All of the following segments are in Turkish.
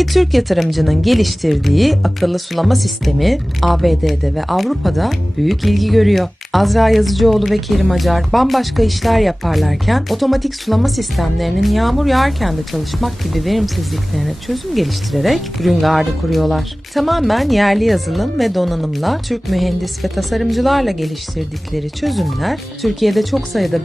İki Türk yatırımcının geliştirdiği akıllı sulama sistemi ABD'de ve Avrupa'da büyük ilgi görüyor. Azra Yazıcıoğlu ve Kerim Acar bambaşka işler yaparlarken otomatik sulama sistemlerinin yağmur yağarken de çalışmak gibi verimsizliklerine çözüm geliştirerek ürün gardı kuruyorlar. Tamamen yerli yazılım ve donanımla Türk mühendis ve tasarımcılarla geliştirdikleri çözümler Türkiye'de çok sayıda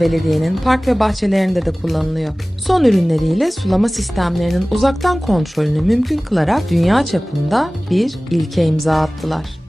belediyenin park ve bahçelerinde de kullanılıyor. Son ürünleriyle sulama sistemlerinin uzaktan kontrolünü mümkün kılarak dünya çapında bir ilke imza attılar.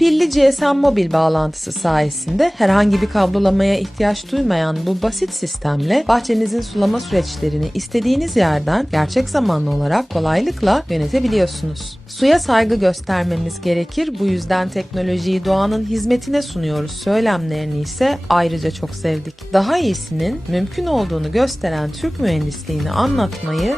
Pilli GSM mobil bağlantısı sayesinde herhangi bir kablolamaya ihtiyaç duymayan bu basit sistemle bahçenizin sulama süreçlerini istediğiniz yerden gerçek zamanlı olarak kolaylıkla yönetebiliyorsunuz. Suya saygı göstermemiz gerekir bu yüzden teknolojiyi doğanın hizmetine sunuyoruz söylemlerini ise ayrıca çok sevdik. Daha iyisinin mümkün olduğunu gösteren Türk mühendisliğini anlatmayı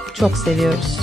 çok seviyoruz.